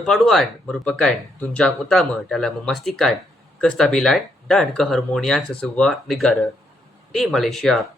Perpaduan merupakan tunjang utama dalam memastikan kestabilan dan keharmonian sesebuah negara. Di Malaysia,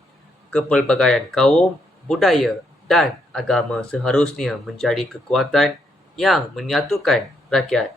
kepelbagaian kaum, budaya dan agama seharusnya menjadi kekuatan yang menyatukan rakyat.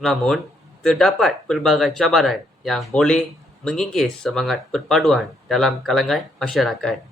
Namun, terdapat pelbagai cabaran yang boleh mengikis semangat perpaduan dalam kalangan masyarakat.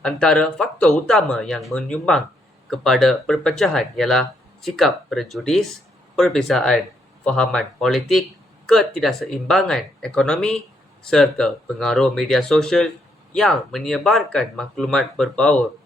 Antara faktor utama yang menyumbang kepada perpecahan ialah sikap prejudis, perbezaan fahaman politik, ketidakseimbangan ekonomi serta pengaruh media sosial yang menyebarkan maklumat berbaur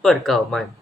perkauman.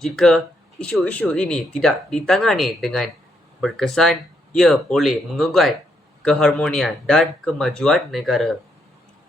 Jika isu-isu ini tidak ditangani dengan berkesan, ia boleh mengugat keharmonian dan kemajuan negara.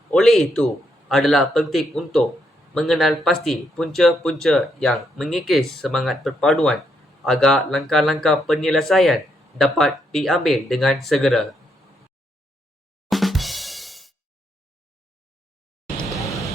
Oleh itu, adalah penting untuk mengenal pasti punca-punca yang mengikis semangat perpaduan agar langkah-langkah penyelesaian dapat diambil dengan segera.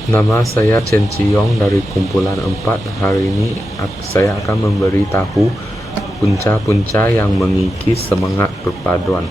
Nama saya Chen Chiyong dari kumpulan 4. Hari ini saya akan memberitahu punca-punca yang mengikis semangat perpaduan.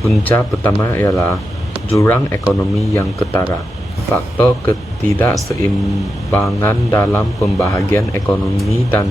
Punca pertama ialah jurang ekonomi yang ketara. Faktor ketidakseimbangan dalam pembahagian ekonomi dan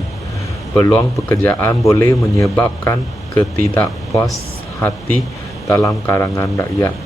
peluang pekerjaan boleh menyebabkan ketidakpuas hati dalam kalangan rakyat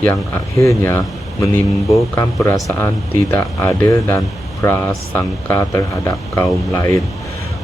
yang akhirnya menimbulkan perasaan tidak adil dan prasangka terhadap kaum lain.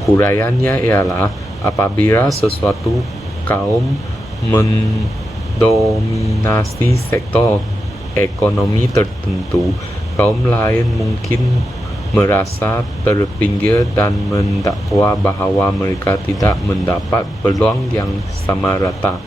Huraiannya ialah apabila sesuatu kaum mendominasi sektor ekonomi tertentu, kaum lain mungkin merasa terpinggir dan mendakwa bahawa mereka tidak mendapat peluang yang sama rata.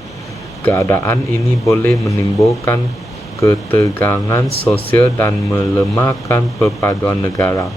Keadaan ini boleh menimbulkan ketegangan sosial dan melemahkan perpaduan negara.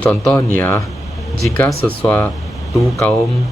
Contohnya, jika sesuatu kaum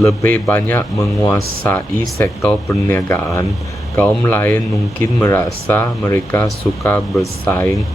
lebih banyak menguasai sektor perniagaan, kaum lain mungkin merasa mereka suka bersaing,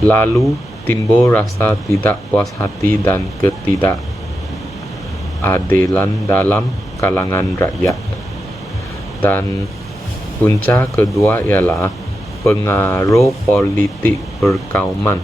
lalu timbul rasa tidak puas hati dan ketidakadilan dalam kalangan rakyat. Dan punca kedua ialah pengaruh politik perkauman.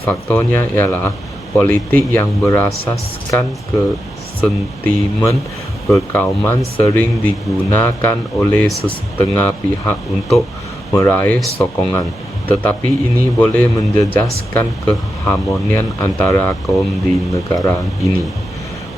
Faktornya ialah politik yang berasaskan ke sentimen perkauman sering digunakan oleh setengah pihak untuk meraih sokongan. Tetapi ini boleh menjejaskan keharmonian antara kaum di negara ini.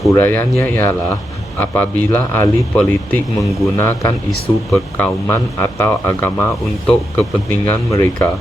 Huraiannya ialah apabila ahli politik menggunakan isu perkauman atau agama untuk kepentingan mereka,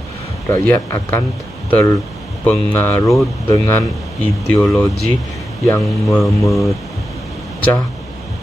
rakyat akan terpengaruh dengan ideologi yang memecah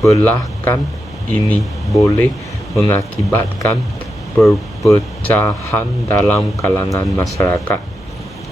belahkan ini boleh mengakibatkan perpecahan dalam kalangan masyarakat.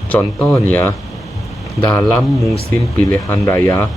Contohnya, dalam musim pilihan raya,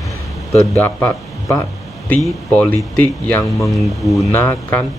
terdapat parti politik yang menggunakan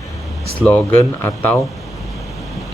slogan atau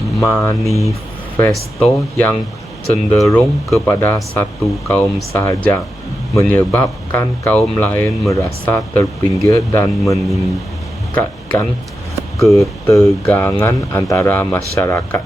manifesto yang cenderung kepada satu kaum sahaja, menyebabkan kaum lain merasa terpinggir dan meningkatkan ketegangan antara masyarakat.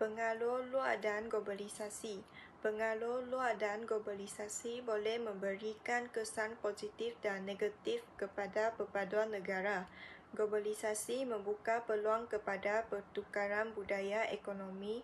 Pengaruh luar dan globalisasi Pengaruh luar dan globalisasi boleh memberikan kesan positif dan negatif kepada perpaduan negara. Globalisasi membuka peluang kepada pertukaran budaya, ekonomi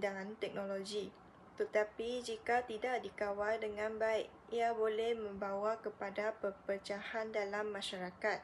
dan teknologi. Tetapi jika tidak dikawal dengan baik, ia boleh membawa kepada perpecahan dalam masyarakat.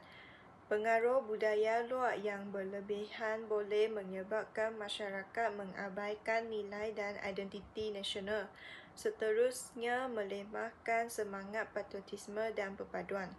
Pengaruh budaya luar yang berlebihan boleh menyebabkan masyarakat mengabaikan nilai dan identiti nasional, seterusnya melemahkan semangat patriotisme dan perpaduan.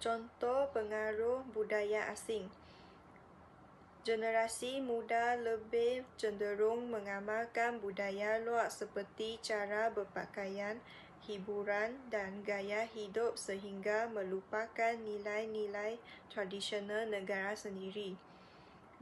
Contoh pengaruh budaya asing Generasi muda lebih cenderung mengamalkan budaya luar seperti cara berpakaian, hiburan dan gaya hidup sehingga melupakan nilai-nilai tradisional negara sendiri.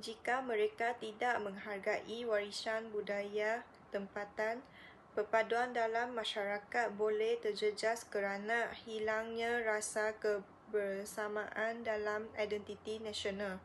Jika mereka tidak menghargai warisan budaya tempatan, perpaduan dalam masyarakat boleh terjejas kerana hilangnya rasa kebersamaan dalam identiti nasional.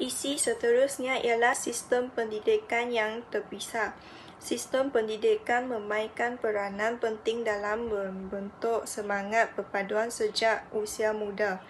Isi seterusnya ialah sistem pendidikan yang terpisah. Sistem pendidikan memainkan peranan penting dalam membentuk semangat perpaduan sejak usia muda.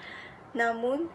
Namun,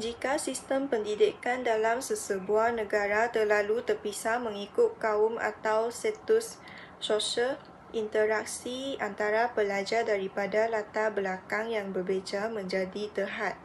jika sistem pendidikan dalam sesebuah negara terlalu terpisah mengikut kaum atau status sosial, interaksi antara pelajar daripada latar belakang yang berbeza menjadi terhad.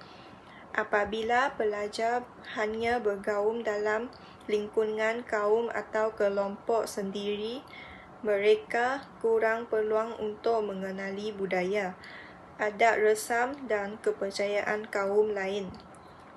Apabila pelajar hanya bergaum dalam lingkungan kaum atau kelompok sendiri, mereka kurang peluang untuk mengenali budaya, adat resam dan kepercayaan kaum lain.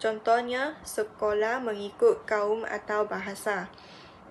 Contohnya, sekolah mengikut kaum atau bahasa.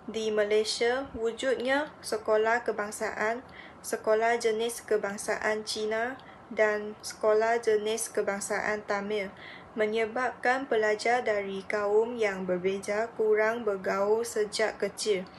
Di Malaysia, wujudnya sekolah kebangsaan, sekolah jenis kebangsaan Cina dan sekolah jenis kebangsaan Tamil menyebabkan pelajar dari kaum yang berbeza kurang bergaul sejak kecil.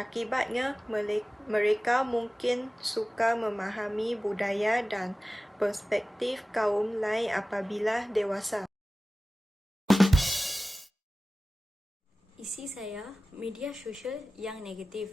Akibatnya, mereka mungkin suka memahami budaya dan perspektif kaum lain apabila dewasa. Isi saya, media sosial yang negatif.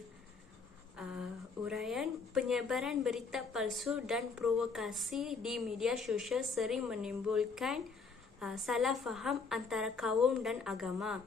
Uh, uraian penyebaran berita palsu dan provokasi di media sosial sering menimbulkan uh, salah faham antara kaum dan agama.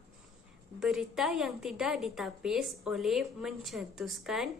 Berita yang tidak ditapis oleh mencetuskan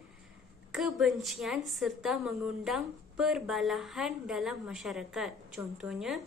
kebencian serta mengundang perbalahan dalam masyarakat. Contohnya,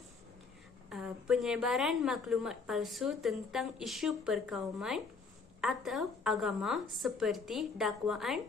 uh, penyebaran maklumat palsu tentang isu perkauman atau agama seperti dakwaan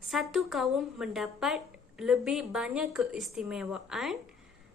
satu kaum mendapat lebih banyak keistimewaan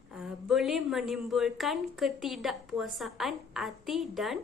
uh, boleh menimbulkan ketidakpuasaan hati dan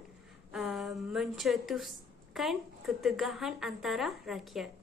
uh, mencetuskan ketegahan antara rakyat.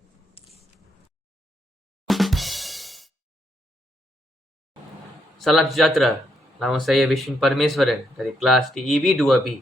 Salam sejahtera. Nama saya Vishnu Parmeswaran dari kelas TEB 2B.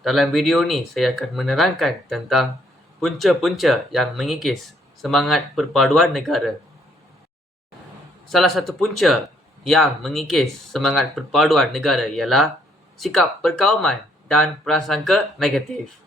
Dalam video ni saya akan menerangkan tentang punca-punca yang mengikis semangat perpaduan negara. Salah satu punca yang mengikis semangat perpaduan negara ialah sikap perkauman dan prasangka negatif.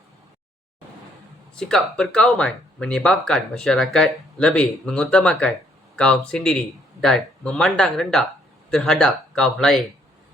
Sikap perkauman menyebabkan masyarakat lebih mengutamakan kaum sendiri dan memandang rendah terhadap kaum lain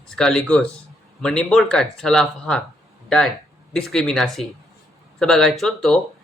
sekaligus menimbulkan salah faham dan diskriminasi. Sebagai contoh,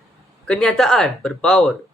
kenyataan berbaur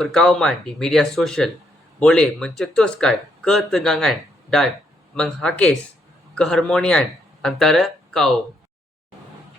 perkauman di media sosial boleh mencetuskan ketegangan dan menghakis keharmonian antara kaum.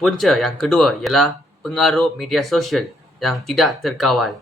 Punca yang kedua ialah pengaruh media sosial yang tidak terkawal.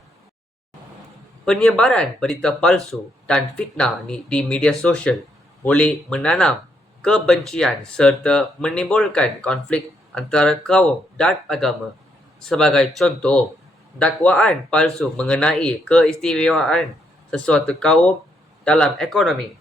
Penyebaran berita palsu dan fitnah di media sosial boleh menanam kebencian serta menimbulkan konflik antara kaum dan agama. Sebagai contoh, dakwaan palsu mengenai keistimewaan sesuatu kaum dalam ekonomi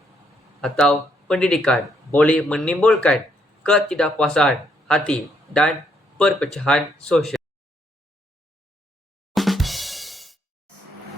atau pendidikan boleh menimbulkan ketidakpuasan hati dan perpecahan sosial.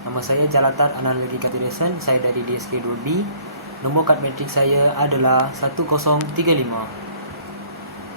Nama saya Jalatan Analogi Katiresan, saya dari DSK 2B. Nombor kad matrik saya adalah 1035.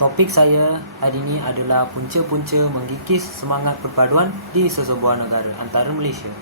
Topik saya hari ini adalah punca-punca menggigis semangat perpaduan di sesebuah negara antara Malaysia.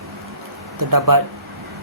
Terdapat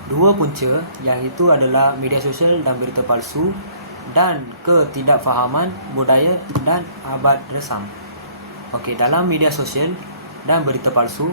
dua punca yang itu adalah media sosial dan berita palsu dan ketidakfahaman budaya dan abad resam. Okey, dalam media sosial dan berita palsu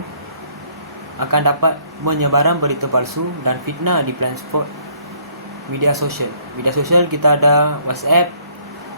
akan dapat menyebaran berita palsu dan fitnah di platform media sosial. Media sosial kita ada WhatsApp,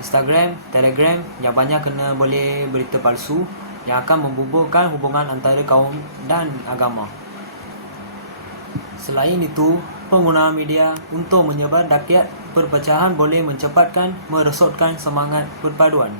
Instagram, Telegram yang banyak kena boleh berita palsu yang akan membuburkan hubungan antara kaum dan agama. Selain itu, penggunaan media untuk menyebar dakyat perpecahan boleh mencepatkan meresotkan semangat perpaduan.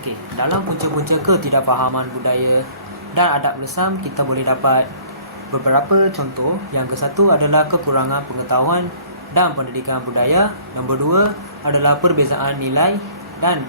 Okey, dalam punca-punca ketidakfahaman budaya dan adab resam kita boleh dapat beberapa contoh. Yang ke satu adalah kekurangan pengetahuan dan pendidikan budaya. Nombor dua adalah perbezaan nilai dan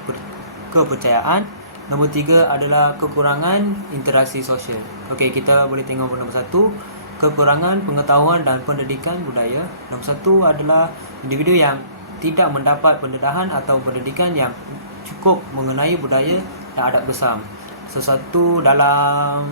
kepercayaan. Nombor tiga adalah kekurangan interaksi sosial. Okey, kita boleh tengok nombor satu. kekurangan pengetahuan dan pendidikan budaya. Nombor satu adalah individu yang tidak mendapat pendedahan atau pendidikan yang cukup mengenai budaya dan adat bersam. Sesuatu dalam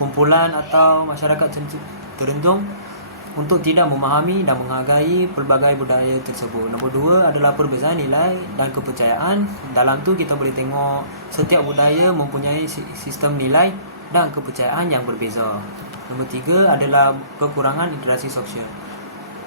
kumpulan atau masyarakat tertentu untuk tidak memahami dan menghargai pelbagai budaya tersebut. Nombor dua adalah perbezaan nilai dan kepercayaan. Dalam tu kita boleh tengok setiap budaya mempunyai sistem nilai dan kepercayaan yang berbeza. Nombor tiga adalah kekurangan interaksi sosial.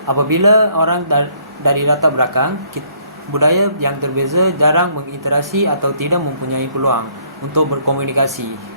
Apabila orang dari latar belakang budaya yang terbeza jarang berinteraksi atau tidak mempunyai peluang untuk berkomunikasi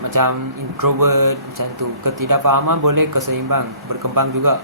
macam introvert macam tu ketidakfahaman boleh keseimbang berkembang juga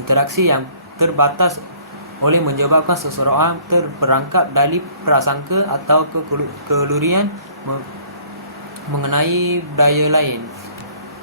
interaksi yang terbatas boleh menyebabkan seseorang terperangkap dari prasangka atau kelurian mengenai budaya lain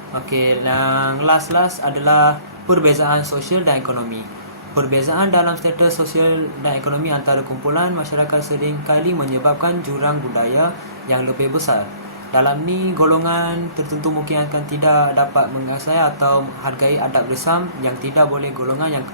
Okey, yang last-last adalah perbezaan sosial dan ekonomi. Perbezaan dalam status sosial dan ekonomi antara kumpulan masyarakat sering kali menyebabkan jurang budaya yang lebih besar. Dalam ni golongan tertentu mungkin akan tidak dapat mengasihi atau hargai adab bersam yang tidak boleh golongan yang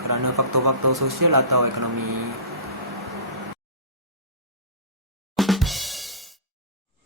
kerana faktor-faktor sosial atau ekonomi.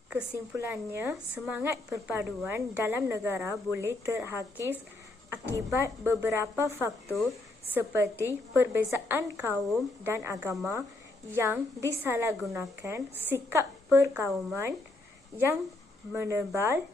Kesimpulannya, semangat perpaduan dalam negara boleh terhakis akibat beberapa faktor seperti perbezaan kaum dan agama yang disalahgunakan, sikap perkauman, yang menebal,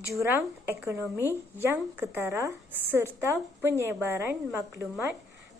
jurang ekonomi yang ketara serta penyebaran maklumat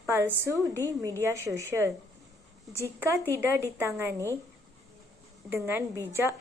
palsu di media sosial. Jika tidak ditangani dengan bijak,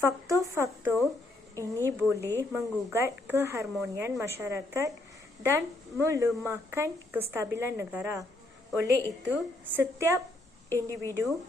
faktor-faktor ini boleh menggugat keharmonian masyarakat dan melemahkan kestabilan negara. Oleh itu, setiap individu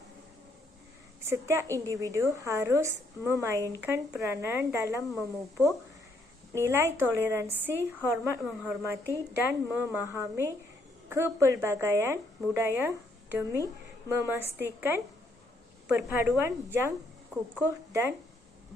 setiap individu harus memainkan peranan dalam memupuk nilai toleransi, hormat menghormati dan memahami kepelbagaian budaya demi memastikan perpaduan yang kukuh dan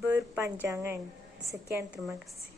berpanjangan. Sekian, terima kasih.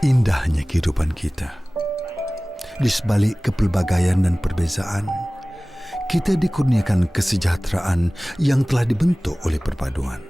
Indahnya kehidupan kita. Di sebalik kepelbagaian dan perbezaan, kita dikurniakan kesejahteraan yang telah dibentuk oleh perpaduan.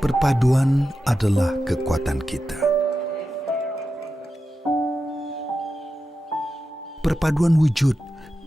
Perpaduan adalah kekuatan kita. Perpaduan wujud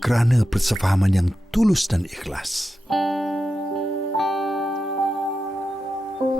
kerana persefahaman yang tulus dan ikhlas.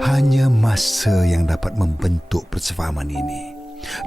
Hanya masa yang dapat membentuk persefahaman ini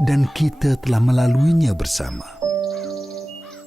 dan kita telah melaluinya bersama.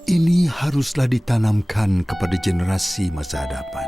Ini haruslah ditanamkan kepada generasi masa hadapan.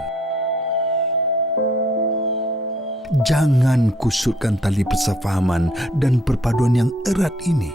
Jangan kusutkan tali persefahaman dan perpaduan yang erat ini.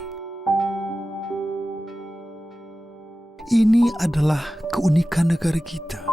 Ini adalah keunikan negara kita.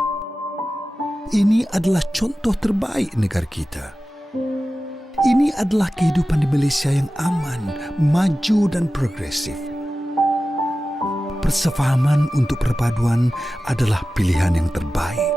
Ini adalah contoh terbaik negara kita. Ini adalah kehidupan di Malaysia yang aman, maju dan progresif. Persefahaman untuk perpaduan adalah pilihan yang terbaik.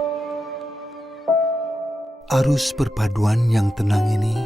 Arus perpaduan yang tenang ini,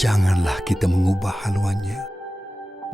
janganlah kita mengubah haluannya.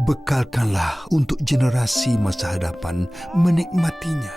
Bekalkanlah untuk generasi masa hadapan menikmatinya.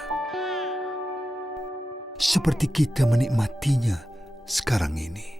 Seperti kita menikmatinya sekarang ini.